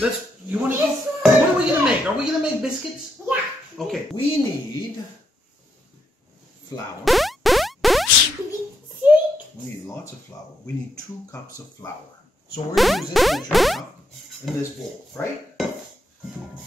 let's, you want to go, what are we going to make? Are we going to make biscuits? Yeah. Okay, we need flour. We need lots of flour. We need two cups of flour. So we're to use this measuring cup and this bowl, right?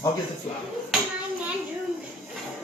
I'll get the flour. This is my bedroom.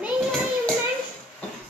Maybe I.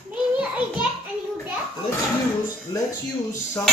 Maybe I get and you. Let's use, let's use some,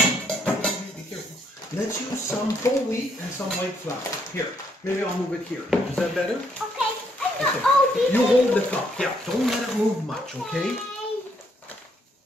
be careful. Let's use some whole wheat and some white flour. Here, maybe I'll move it here. Is that better? Okay. Okay. Oh, all. You hold the cup. Yeah, don't let it move much, okay?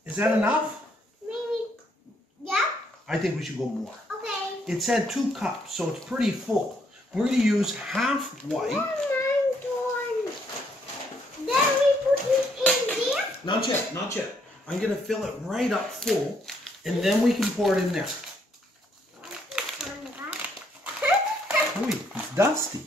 Is that enough? Maybe. Yeah. I think we should go more. Okay. It said two cups, so it's pretty full. We're going to use half white. Oh, Done. Then we put it in there. Not yet, not yet. I'm going to fill it right up full, and then we can pour it in there. Ooh, it's dusty.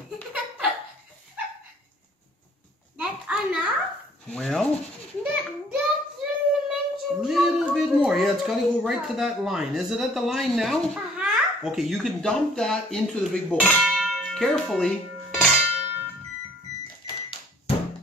That's enough. Well, That, that's little bit more. Yeah, it's got to go right to that line. Is it at the line now? Uh huh. Okay, you can dump that into the big bowl. Carefully,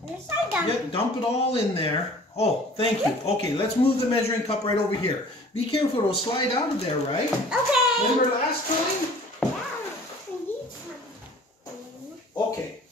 Yes, I done. yeah, dump it all in there. Oh, thank you. Okay, let's move the measuring cup right over here. Be careful, it'll slide out of there, right? Okay. Remember last time? Yeah, I need some. Okay.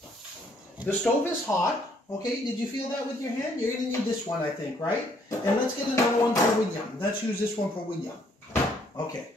The stove is hot. Okay, did you feel that with your hand? You're gonna need this one, I think, right? And let's get another one for William. Let's use this one for William. Okay.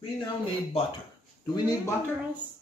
We now need butter. Do we need butter? Nice.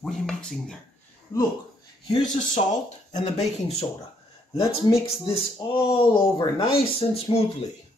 What are you mixing there? Look, here's the salt and the baking soda. Let's mix this all over nice and smoothly.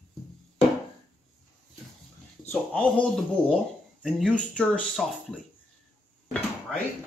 So I'll hold the bowl and you stir softly. Right?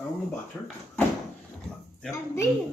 Found the butter. Yep.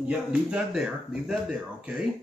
Yeah, leave that there. Leave that there, okay?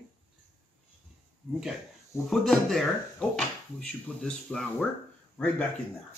Okay, we'll put that there. Oh, we should put this flour right back in there.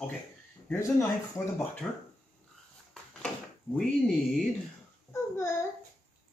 Okay, here's a knife for the butter. We need, Okay.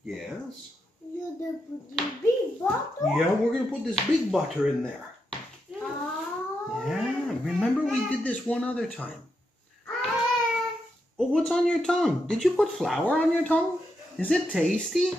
yes. You the put the big bottle. Yeah, we're gonna put this big butter in there. Oh. Yeah, remember we did this one other time. Oh, what's on your tongue? Did you put flour on your tongue? Is it tasty?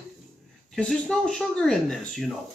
Because there's no sugar in this, you know.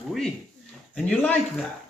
Oui. And you like that.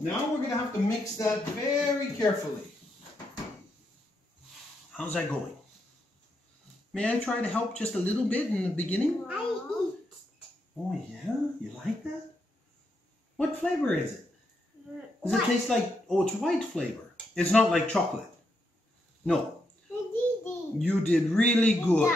Now we're going to have to mix that very carefully. How's that going? May I try to help just a little bit in the beginning? Oh yeah, you like that? What flavor is it? Does it taste like? Oh, it's white flavor. It's not like chocolate. No, you did really good.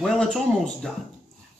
Well, it's almost done.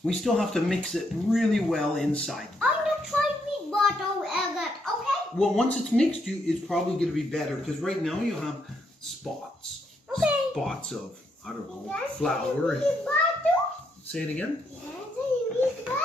We still have to mix it really well inside. I'm gonna try big bottle again. Okay. Well, once it's mixed, you it's probably going to be better because right now you have spots, Okay. spots of I don't know flour. And, big bottle. say it again. That's a big bottle.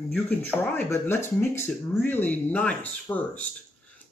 You can try, but let's mix it really nice first.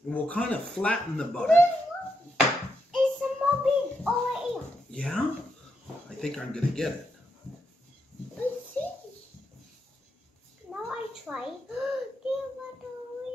And we'll kind of flatten the butter. It's a more big over here. Yeah? I think I'm gonna get it. Let's see. Now I try.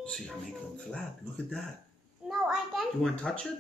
See, I make them flat. Look at that. No, I Do can. you want to touch it?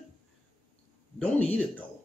Don't eat it though.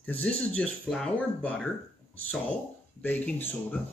Because this is just flour, butter, salt, baking soda,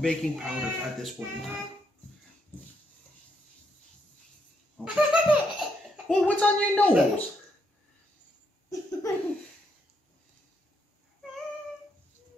baking powder at this point in time. Oh, what's on your nose?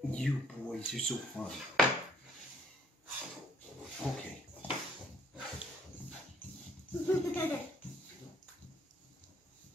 You boys, you're so fun. Okay.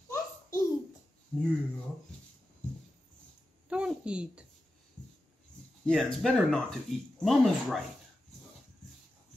Let's eat. Yeah. Don't eat. Yeah, it's better not to eat. Mama's right.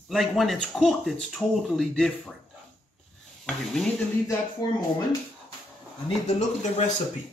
Like when it's cooked, it's totally different. Okay, we need to leave that for a moment. I need to look at the recipe.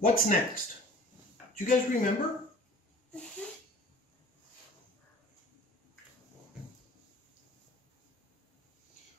What's next? Do you guys remember? -hmm.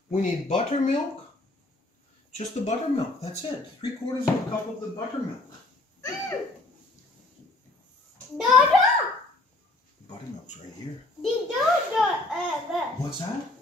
We need buttermilk. Just the buttermilk, that's it. Three quarters of a cup of the buttermilk. Mm. Dada. Buttermilk's right here. The. What's that?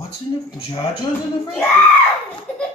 What's in the fridge? Jaja's in the fridge?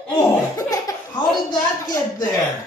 Oh, how did that get there?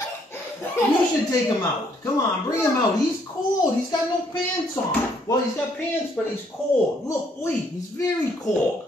You should take him out. Come on, bring him out. He's cold. He's got no pants on. Well, he's got pants, but he's cold. Look, wait, he's very cold.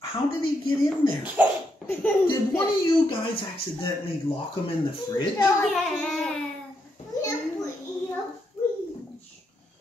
How did he get in there? Did one of you guys accidentally lock him in the fridge? Yeah. The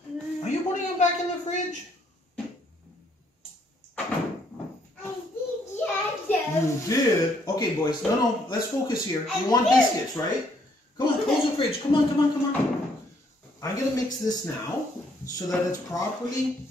fridge. Are you putting him back in the fridge? I think Jaja. You did? Okay, boys. No, no. Let's focus here. You want biscuits, right? Come on, close the fridge. Come on, come on, come on. I'm gonna mix this now so that it's properly,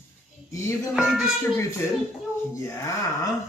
evenly distributed. Yeah.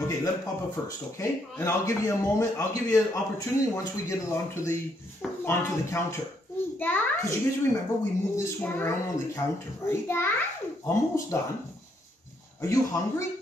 Okay, let Papa first, okay? And I'll give you a moment. I'll give you an opportunity once we get it onto the onto the counter. Done? Because you guys remember we moved this one around on the counter, right? done? Almost done. Are you hungry?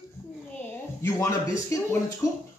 You want a biscuit when it's cooked?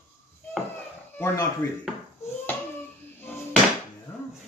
Or not really? Yeah,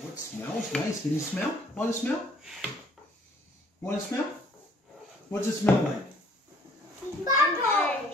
it smells nice. Can you smell? Want to smell? Want to smell? What's it smell like? Bubble.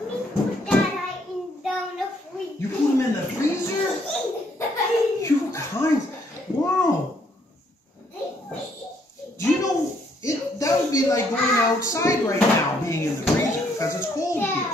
We put that in down the fridge. You put them in the freezer? You guys, wow. Do you know, it? that would be like going outside right now, being in the freezer, because it's cold here.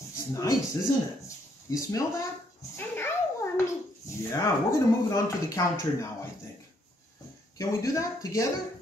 It's nice, isn't it? You smell that? And I want me. Yeah, we're gonna move it onto the counter now, I think. Can we do that together?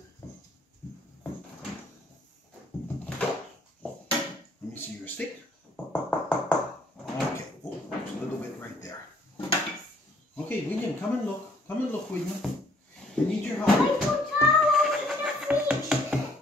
Let me see your stick. Okay, oh, there's a little bit right there. Okay, William, come and look. Come and look, William. I need your help. put towel in the fridge.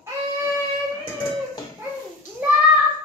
And, and love.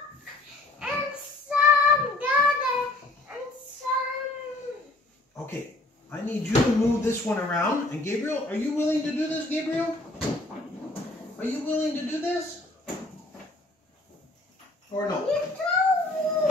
And some dada. And some. Okay, I need you to move this one around. And Gabriel, are you willing to do this, Gabriel? Are you willing to do this? Or no? You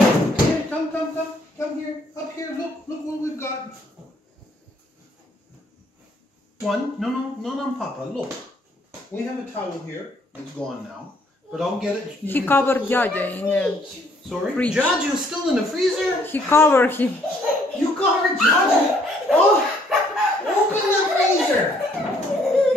told me. Here, come, come, come, come here, up here. Look, look what we've got. One, no, no, no, no, Papa. Look, we have a towel here. It's gone now, but I'll get it. He covered Jaja in the Sorry? fridge. is still in the freezer? He covered him. You covered Jaju? Oh! Open the freezer!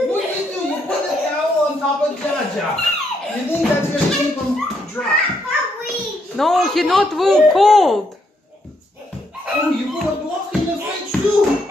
What did you do? You put a towel on top of Jaja. Uh, you think that's gonna keep him dry? No, he not will cold. Oh, you put a block in the fridge too!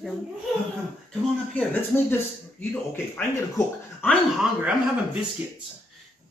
Come, come, come on up here. Let's make this. You know, okay, I'm gonna cook. I'm hungry. I'm having biscuits.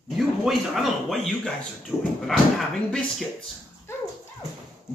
You boys, I don't know what you guys are doing, but I'm having biscuits.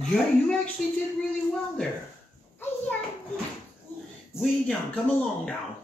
Yeah, you actually did really well there. William, come along now.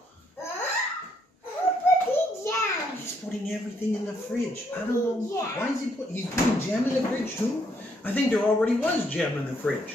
He's putting everything in the fridge. I don't know. Yeah. Why is he put? He's putting jam in the fridge too. I think there already was jam in the fridge.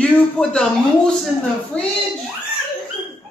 You put the moose in the fridge,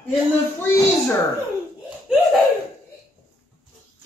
in the freezer.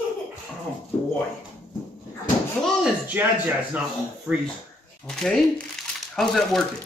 Oh boy. As long as Jaja's not in the freezer. Okay? How's that working?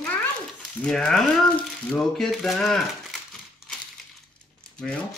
Nice. Yeah? Look at that. Well,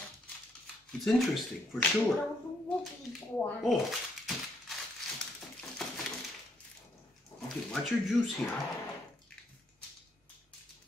it's interesting for sure. Oh. Okay, watch your juice here.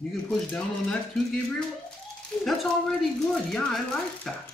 You can push down on that too, Gabriel? That's already good. Yeah, I like that.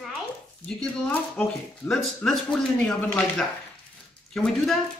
Nice. Did you get it off? Okay, let's let's put it in the oven like that. Can we do that?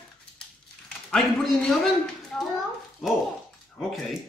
I can put it in the oven? No. Oh, okay.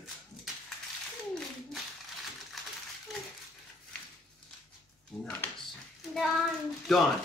Nice. Done. Done.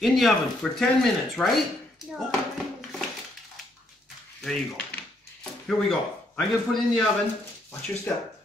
In the oven for 10 minutes, right? Done. There you go. Here we go. I'm gonna put it in the oven. Watch your step.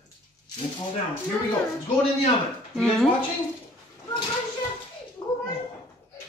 Don't fall down. Here we go. It's going in the oven. You guys mm-hmm. watching? Papa should go on. Leave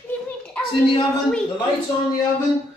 it It's in the oven. The lights on the oven.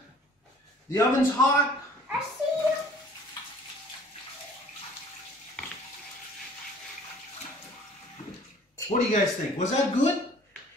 The oven's hot. I see you. What do you guys think? Was that good?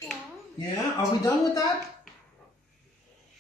Yeah. Yeah, are we done with that?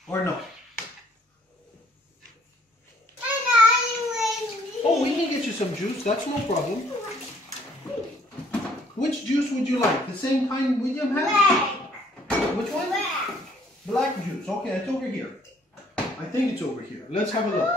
Or no? Oh, we can get you some juice. That's no problem. Which juice would you like? The same kind William had? Which one? Black juice. Okay, it's over here. I think it's over here. Let's have a look.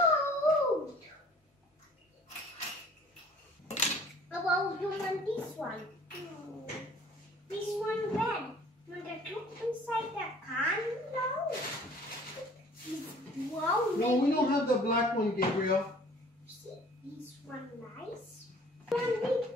About you want this one? This one red. Want to look inside the can? No. No, we don't have the black one, Gabriel. See, one nice.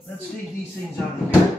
Let's take these things out of here.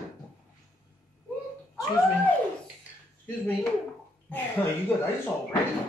Excuse me. Excuse me. you got ice already?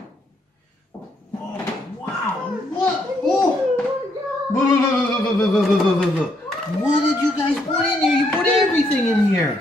Oh, wow. What? Oh. What did you guys put in here? You put everything in here.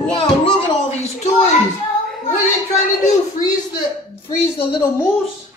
Wow, look at all these toys. What are you trying to do? Freeze the freeze the little moose?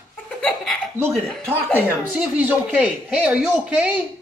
Look at it. Talk to him. See if he's okay. Hey, are you okay?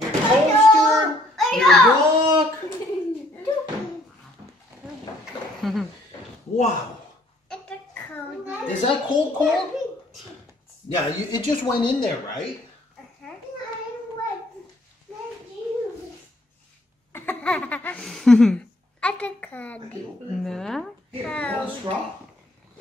Your coaster, your dog. Wow. It's a cold. Is that cold cold? Yeah, you, it just went in there, right? It's a cold. Да. Here, a straw?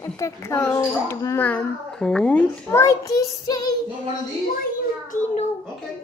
It's a cold, Mom. Cool. Why do you say? You want one of these? Why you Dino? Okay.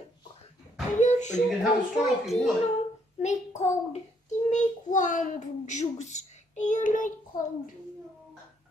Are you But you can have a straw if you want. Dino make cold. They make warm juice. Do you like cold?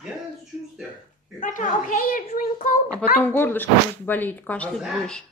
Yeah, there's juice there. Here, But try okay, you drink cold. А потом горлышко может болеть, кашлять How's that? будешь.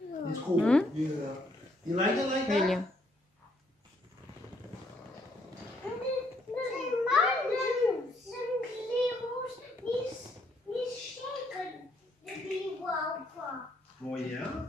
this. It's cool. Yeah. You like it like that? Или... Oh yeah.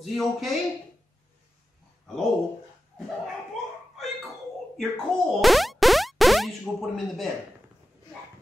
Is he okay? Hello? You're cold. Maybe you should go put him in the bed.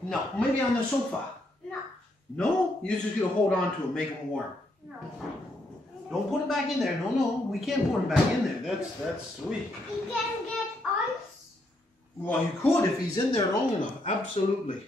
No. no. Maybe on the sofa. No. No? You're just going to hold on to him, make him warm. No. Don't put him back in there. No, no. We can't put him back in there. That's that's sweet. He can get ice? Well, he could if he's in there long enough. Absolutely.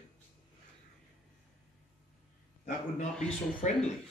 That would not be so friendly.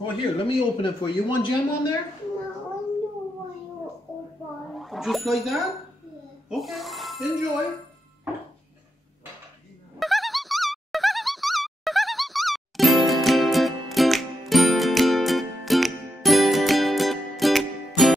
Oh, here, let me open it for you. You want jam on there? No, I know why you open. Just like that? Yeah. Okay. Enjoy.